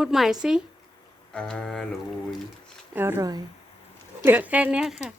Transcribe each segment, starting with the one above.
พูดใหม่สิอร่อยอร่อย เหลือแค่เนี้ยค่ะ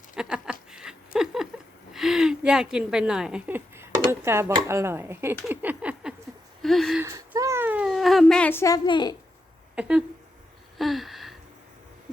ย่ากินไปหน่อยลูกกาบอกอร่อย แม่เชฟนี่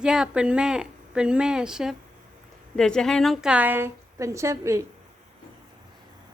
ย่าเป็นแม่เป็นแม่เชฟเดี๋ยวจะให้น้องกายเป็นเชฟอีก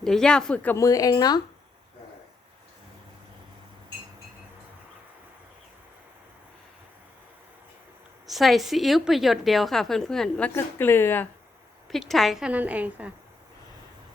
เดี๋ยวย่าฝึกกับมือเองเนาะ ใส่ซีอิ๊วไปหยดเดียวค่ะ เพื่อนๆ แล้วก็เกลือพริกไทยแค่นั้นเองค่ะ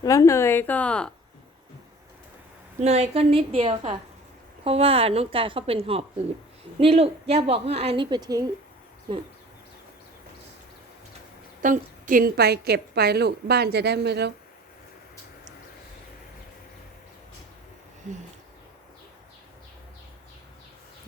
แล้วเนยก็ เนยก็นิดเดียวค่ะ เพราะว่าน้องกายเขาเป็นหอบหืดนี่ลูกย่าบอกว่าอันนี้ไปทิ้งนะต้องกินไปเก็บไปลูกบ้านจะได้ไม่รก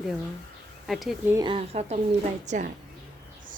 เดี๋ยวอาทิตย์นี้อาเขาต้องมีรายจ่าย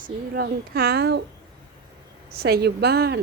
ซื้อรองเท้า ใส่อยู่บ้าน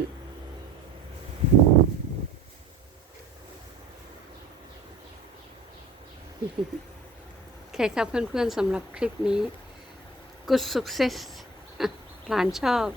โอเคครับเพื่อนๆสำหรับคลิปนี้ Good success หลานชอบ